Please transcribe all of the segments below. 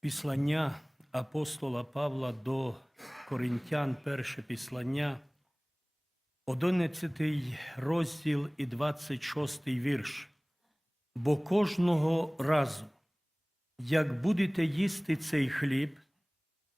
Післання апостола Павла до Коринтян, перше післання, 11 розділ і 26 вірш. Бо кожного разу, як будете їсти цей хліб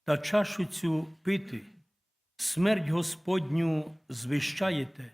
та чашу цю пити, смерть Господню звіщаєте,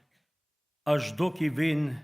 аж доки він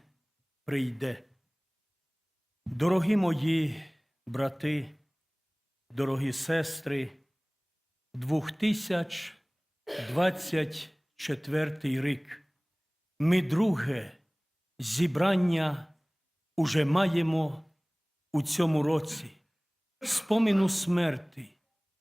прийде. Дорогі мої брати, дорогі сестри, 2024 рік. Ми друге зібрання уже маємо у цьому році. Споміну смерти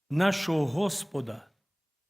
нашого Господа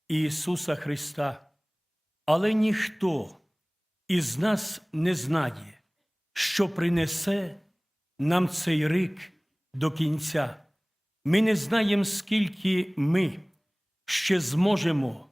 Ісуса Христа. Але ніхто із нас не знає, що принесе нам цей рік до кінця. Ми не знаємо, скільки ми ще зможемо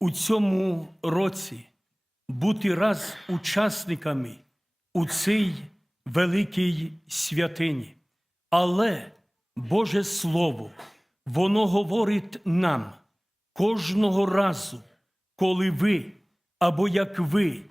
у цьому році бути раз учасниками у цій великій святині. Але Боже Слово, воно говорить нам кожного разу, коли ви або як ви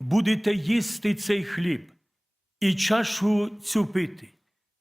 будете їсти цей хліб і чашу цю пити,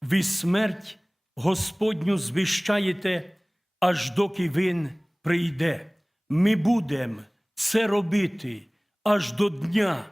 ви смерть Господню звіщаєте, аж доки Він прийде. Ми будемо це робити аж до дня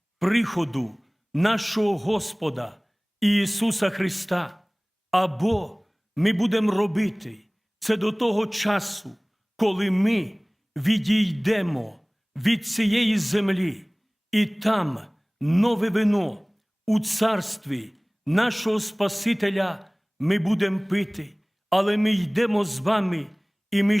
приходу нашого Господа Ісуса Христа. Або ми будемо робити це до того часу, коли ми відійдемо від цієї землі, і там нове вино у царстві нашого Спасителя ми будемо пити, але ми йдемо з вами, і ми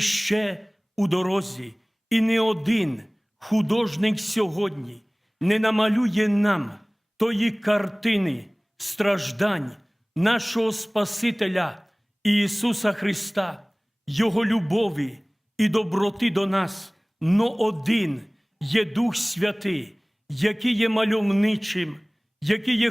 ще у дорозі. І не один художник сьогодні не намалює нам тої картини страждань нашого Спасителя Ісуса Христа, Його любові і доброти до нас. Но один є Дух Святий, який є мальовничим, який є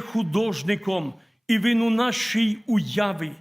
художником, і Він у нашій уяві,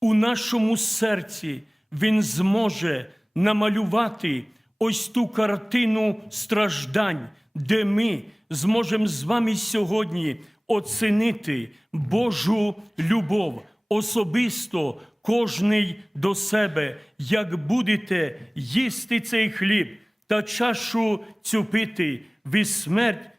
у нашому серці, Він зможе намалювати ось ту картину страждань, де ми зможемо з вами сьогодні оцінити Божу любов. Особисто кожний до себе, як будете їсти цей хліб та чашу цю пити, ви смерть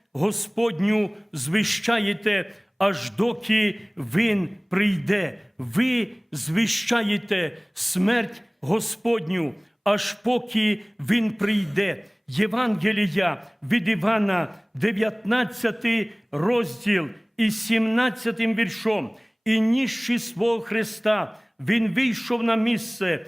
Господню звіщаєте, аж доки Він прийде. Ви звіщаєте смерть Господню, аж поки Він прийде. Євангелія від Івана, 19 розділ і 17 віршом. І ніжчі свого Христа Він вийшов на місце,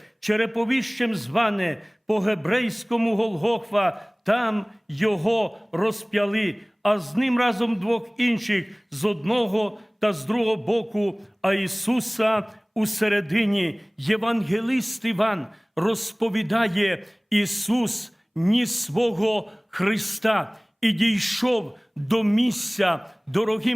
череповищем зване по гебрейському Голгофа, там його розп'яли, а з ним разом двох інших з одного та з другого боку, а Ісуса у середині. Євангелист Іван розповідає Ісус ніс свого Христа і дійшов до місця, дорогі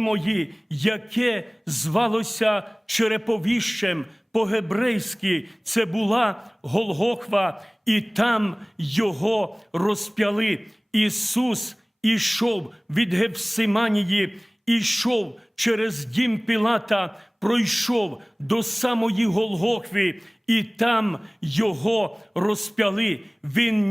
мої, яке звалося Череповіщем по-гебрейськи. Це була Голгохва, і там його розп'яли. Ісус ішов від Гефсиманії, ішов через дім Пілата, пройшов до самої Голгохви, і там його розп'яли. Він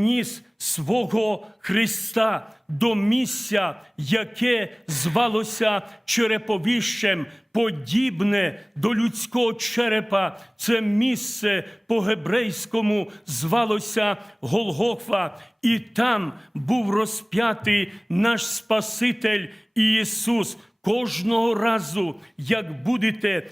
ніс свого Христа до місця, яке звалося череповіщем, подібне до людського черепа. Це місце по-гебрейському звалося Голгофа, і там був розп'ятий наш Спаситель Ісус. Кожного разу, як будете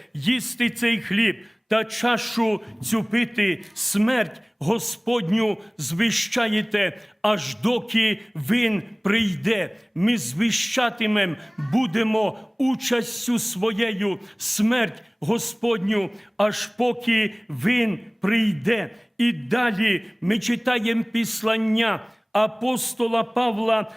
їсти цей хліб та чашу цю пити, смерть Господню звіщаєте, аж доки Він прийде. Ми звіщатимем, будемо участю своєю смерть Господню, аж поки Він прийде. І далі ми читаємо післання апостола Павла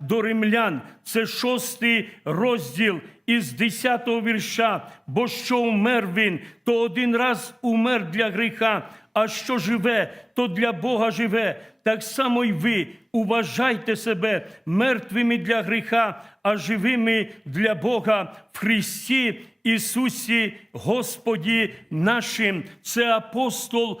до римлян. Це шостий розділ із 10 вірша, бо що умер він, то один раз умер для гріха, а що живе, то для Бога живе. Так само й ви уважайте себе мертвими для гріха, а живими для Бога в Христі Ісусі Господі нашим. Це апостол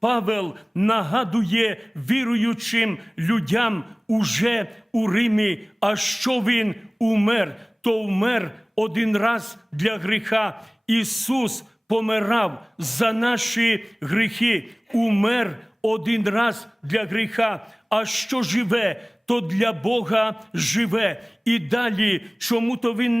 Павел нагадує віруючим людям уже у Римі, а що він умер, то вмер один раз для гріха. Ісус помирав за наші гріхи, умер один раз для гріха. А що живе, то для Бога живе. І далі, чому то він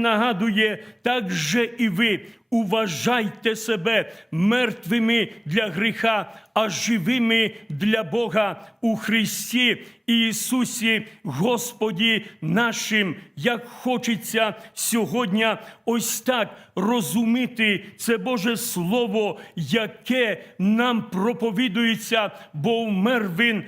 нагадує, так же і ви уважайте себе мертвими для гріха, а живими для Бога у Христі Ісусі Господі нашим. Як хочеться сьогодні ось так розуміти це Боже Слово, яке нам проповідується, бо вмер він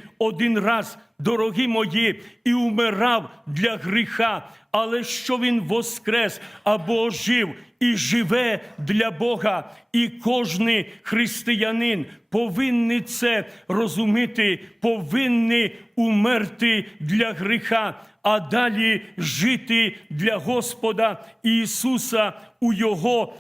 один раз, дорогі мої, і умирав для гріха. Але що він воскрес або ожив і живе для Бога, і кожний християнин повинен це розуміти, повинен умерти для гріха, а далі жити для Господа Ісуса у Його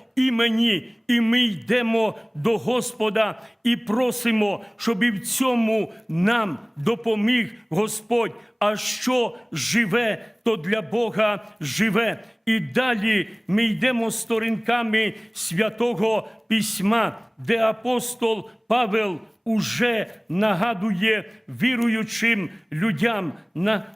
імені. І ми йдемо до Господа і просимо, щоб і в цьому нам допоміг Господь. А що живе, то для Бога живе. І далі ми йдемо сторінками святого письма, де апостол Павел уже нагадує віруючим людям,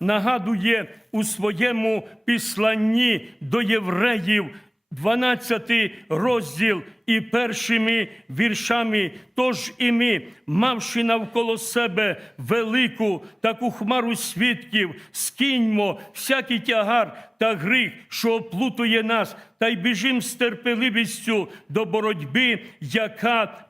нагадує у своєму післанні до євреїв. 12 розділ і першими віршами. Тож і ми, мавши навколо себе велику таку хмару свідків, скиньмо всякий тягар та гріх, що оплутує нас, та й біжим з терпеливістю до боротьби, яка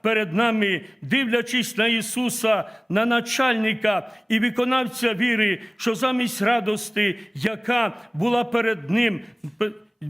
перед нами, дивлячись на Ісуса, на начальника і виконавця віри, що замість радости, яка була перед Ним,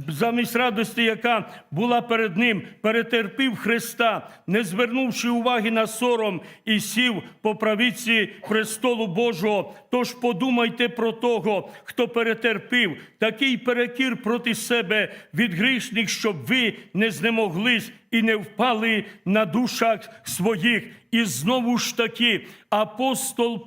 замість радості, яка була перед ним, перетерпів Христа, не звернувши уваги на сором і сів по правіці престолу Божого. Тож подумайте про того, хто перетерпів такий перекір проти себе від грішних, щоб ви не знемоглись і не впали на душах своїх. І знову ж таки апостол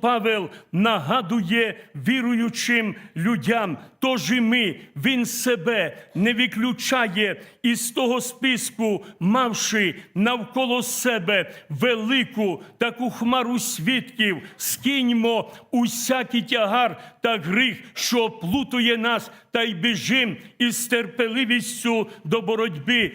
Павел нагадує віруючим людям, тож і ми, він себе не виключає із того списку, мавши навколо себе велику таку хмару свідків, скиньмо усякий тягар та гріх, що плутує нас, та й біжим із терпеливістю до боротьби,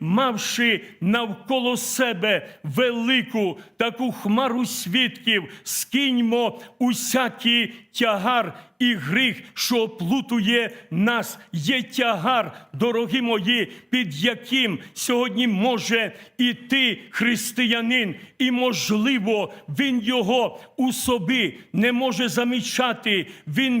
мавши навколо себе велику таку хмару свідків, скиньмо усякий тягар і гріх, що плутує нас. Є тягар, дорогі мої, під яким сьогодні може іти християнин, і, можливо, він його у собі не може замічати. Він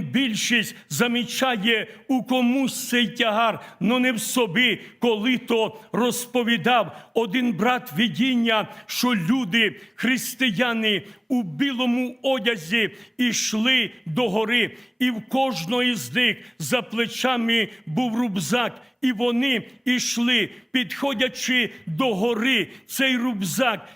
більшість замічає у комусь цей тягар, но не в собі, коли то розповідав один брат видіння, що люди, християни у білому одязі йшли до гори, і в кожної з них за плечами був рюкзак, і вони йшли, підходячи до гори, цей рюкзак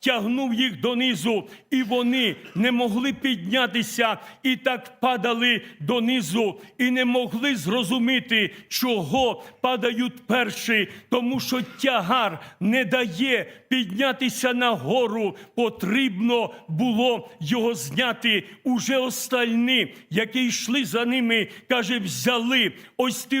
тягнув їх донизу, і вони не могли піднятися і так падали донизу, і не могли зрозуміти, чого падають перші, тому що тягар не дає піднятися на гору. Потрібно було його зняти. Уже остальні, які йшли за ними, каже, взяли ось ті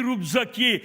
рюкзаки,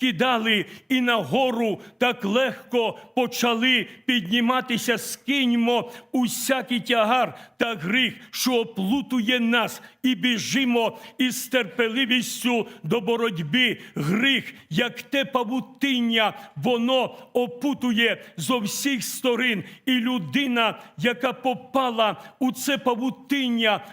поскидали і на гору так легко почали підніматися. Скиньмо усякий тягар та гріх, що оплутує нас, і біжимо із терпеливістю до боротьби. Гріх, як те павутиння, воно опутує зо всіх сторін. І людина, яка попала у це павутиння,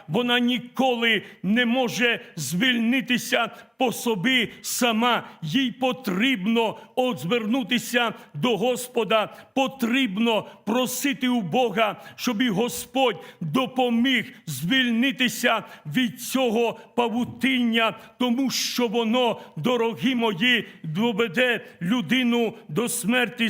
вона ніколи не може звільнитися по собі сама. Їй потрібно от звернутися до Господа. Потрібно просити у Бога, щоб і Господь допоміг звільнитися від цього павутиння, тому що воно, дорогі мої, доведе людину до смерті.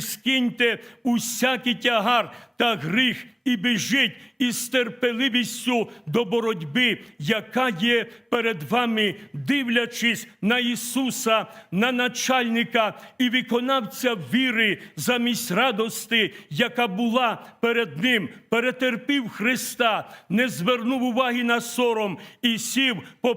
Скиньте усякий тягар та гріх і біжіть із терпеливістю до боротьби, яка є перед вами, дивлячись на Ісуса, на начальника і виконавця віри замість радости, яка була перед Ним, перетерпів Христа, не звернув уваги на сором і сів по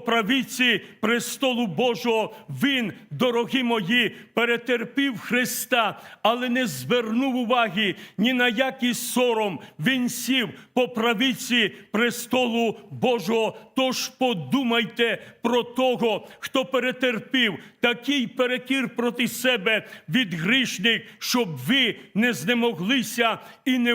правиці престолу Божого. Він, дорогі мої, перетерпів Христа, але не звернув уваги ні на який сором. Він сів по правиці престолу Божого. Тож подумайте про того, хто перетерпів такий перекір проти себе від грішних, щоб ви не знемоглися і не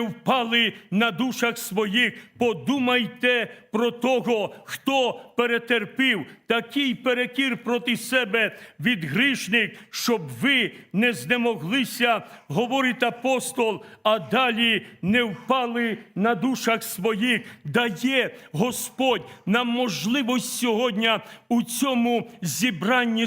впали на душах своїх. Подумайте про того, хто перетерпів такий перекір проти себе від грішних, щоб ви не знемоглися, говорить апостол, а далі не впали на душах своїх. Дає Господь нам можливість сьогодні у цьому зібранні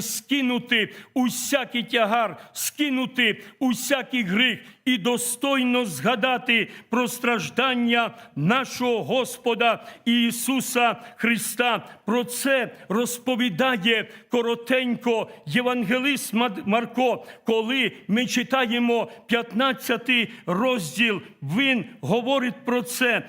скинути усякий тягар, скинути усякий гріх і достойно згадати про страждання нашого Господа Ісуса Христа. Про це розповідає коротенько євангелист Марко, коли ми читаємо 15 розділ. Він говорить про це.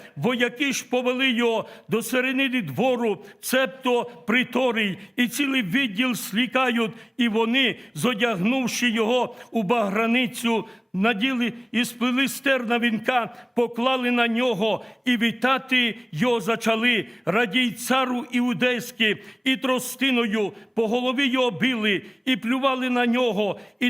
Вояки ж повели його до середини двору, цебто приторій, і цілий відділ слікають, і вони, зодягнувши його у баграницю, наділи і сплели стерна вінка, поклали на нього і вітати його зачали. Радій цару іудейський, і тростиною по голові його били, і плювали на нього, і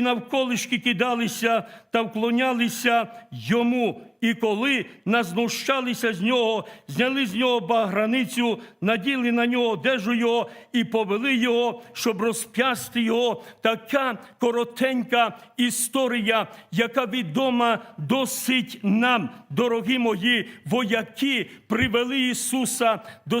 навколишки кидалися та вклонялися йому. І коли назнущалися з нього, зняли з нього баграницю, наділи на нього одежу його і повели його, щоб розп'ясти його. Така коротенька історія, яка відома досить нам, дорогі мої вояки, привели Ісуса до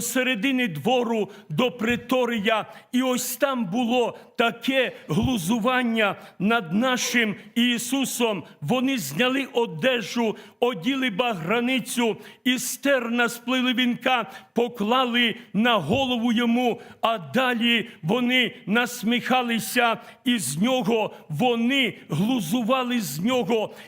середини двору, до приторія. І ось там було таке глузування над нашим Ісусом. Вони зняли одежу, оділи баграницю і стерна сплили вінка, поклали на голову йому, а далі вони насміхалися із нього, вони глузували з нього.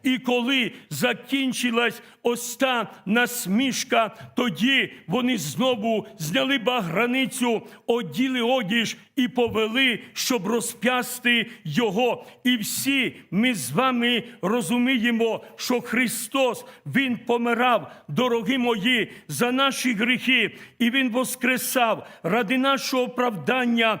І коли закінчилась ось та насмішка, тоді вони знову зняли баграницю, оділи одіж і повели, щоб розп'ясти його. І всі ми з вами розуміємо, що Христос Він помирав, дорогі мої, за наші гріхи, і Він воскресав ради нашого оправдання.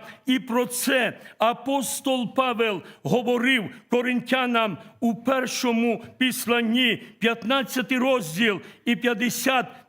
І про це апостол Павел говорив коринтянам у першому післанні, 15 розділ і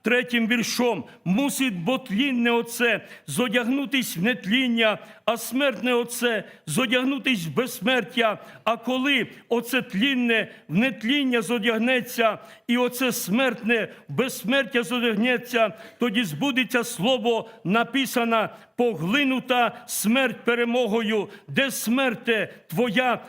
53 віршом. Мусить бо тлінне оце зодягнутись в нетління, а смертне оце зодягнутись в безсмертя. А коли оце тлінне в нетління зодягнеться, і оце смертне в безсмертя зодягнеться, тоді збудеться слово написано, поглинута смерть перемогою. Де смерте твоя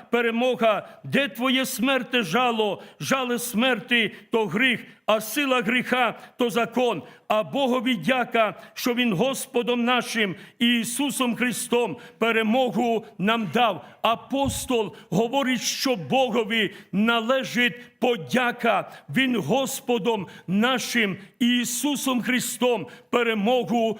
перемога, де твоє смерте жало, жале смерти то гріх, а сила гріха то закон. А Богові дяка, що Він Господом нашим і Ісусом Христом перемогу нам дав. Апостол говорить, що Богові належить подяка. Він Господом нашим і Ісусом Христом перемогу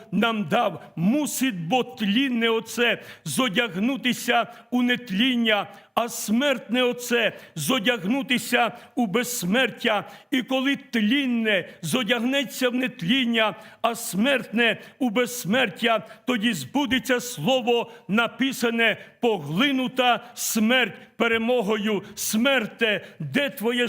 нам дав. Мусить бо тлінне оце зодягнутися у нетління, а смертне оце зодягнутися у безсмертя, і коли тлінне зодягнеться в нетління, а смертне у безсмертя, тоді збудеться слово написане поглинута смерть перемогою. Смерте, де твоє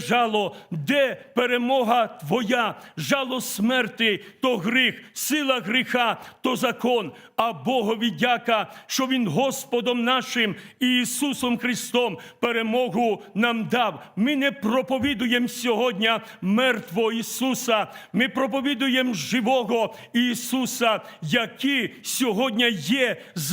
жало, де перемога твоя? Жало смерти то гріх, сила гріха то закон. А Богові дяка, що Він Господом нашим і Ісусом Христом перемогу нам дав. Ми не проповідуємо сьогодні мертвого Ісуса, ми проповідуємо живого Ісуса, який сьогодні є з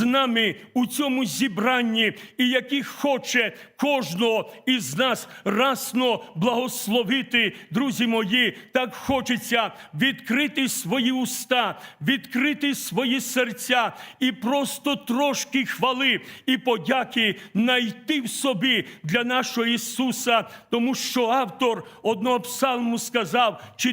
нами у цьому зібранні, і який хоче кожного із нас расно благословити, друзі мої, так хочеться відкрити свої уста, відкрити свої серця і просто трошки хвали і подяки знайти в собі для нашого Ісуса, тому що автор одного псалму сказав: чи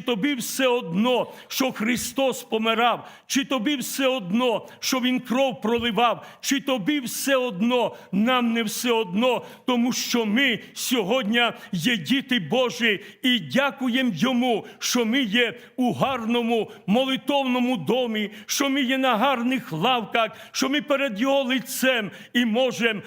тобі все одно, що Христос помирав, чи тобі все одно, що Він кров проливав, чи тобі все одно, нам не все одно, тому що ми сьогодні є діти Божі і дякуємо Йому, що ми є у гарному молитовному домі, що ми є на гарних лавках, що ми перед Його лицем і можемо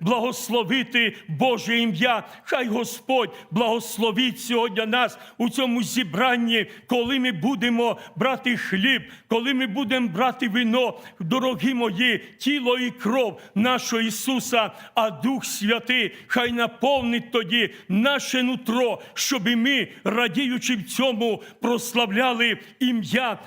благословити Боже ім'я. Хай Господь благословить сьогодні нас у цьому зібранні, коли ми будемо брати хліб, коли ми будемо брати вино, дорогі мої, тіло і кров нашого Ісуса, а Дух Святий хай наповнить тоді наше нутро, щоб ми, радіючи в цьому, прославляли ім'я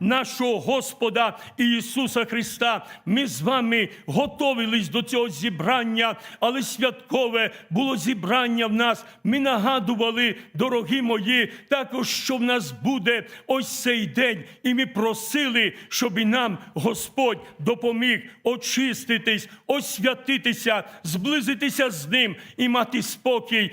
нашого Господа Ісуса Христа. Ми з вами готовились до цього зібрання, але святкове було зібрання в нас. Ми нагадували, дорогі мої, також, що в нас буде ось цей день, і ми просили, щоб і нам Господь допоміг очиститись, освятитися, зблизитися з ним і мати спокій.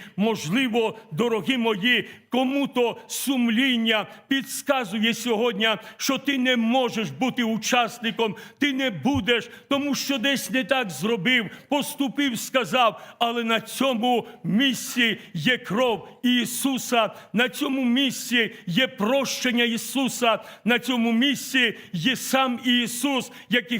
Можливо, дорогі мої, кому-то сумління підсказує сьогодні, що ти не можеш бути учасником, ти не будеш, тому що десь не так зробив, поступив, сказав. Але на цьому місці є кров Ісуса, на цьому місці є прощення Ісуса, на цьому місці є сам Ісус, який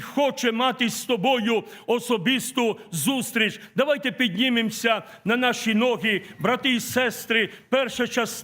хоче мати з тобою особисту зустріч. Давайте піднімемося на наші ноги, брати і сестри. Перша частина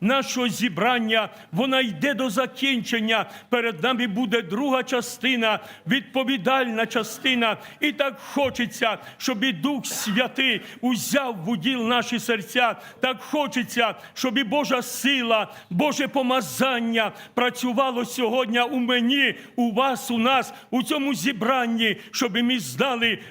нашого зібрання вона йде до закінчення. Перед нами буде друга частина, відповідальна частина. І так хочеться, щоб і Дух Святий узяв в уділ наші серця. Так хочеться, щоб і Божа сила, Боже помазання працювало сьогодні у мені, у вас, у нас, у цьому зібранні, щоб ми знали,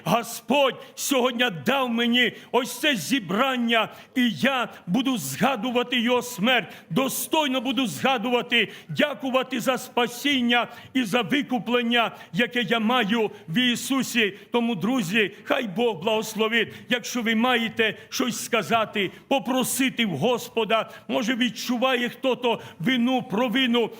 Господь сьогодні дав мені ось це зібрання, і я буду згадувати його смерть. Достойно буду згадувати, дякувати за спасіння і за викуплення, яке я маю в Ісусі. Тому, друзі, хай Бог благословить. Якщо ви маєте щось сказати, попросити в Господа, може відчуває хто-то вину, провину.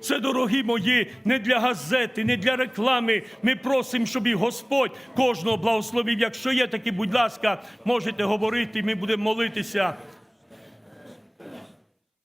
Це, дорогі мої, не для газети, не для реклами. Ми просимо, щоб і Господь кожного благословив. Якщо є такі, будь ласка, можете говорити, ми будемо молитися.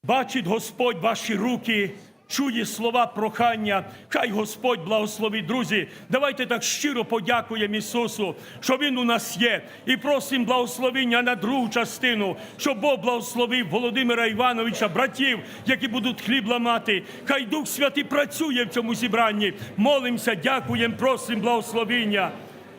Бачить Господь ваші руки, чує слова прохання. Хай Господь благословить, друзі. Давайте так щиро подякуємо Ісусу, що Він у нас є. І просимо благословення на другу частину, щоб Бог благословив Володимира Івановича, братів, які будуть хліб ламати. Хай Дух Святий працює в цьому зібранні. Молимося, дякуємо, просимо благословення.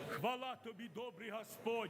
Хвала тобі, добрий Господь.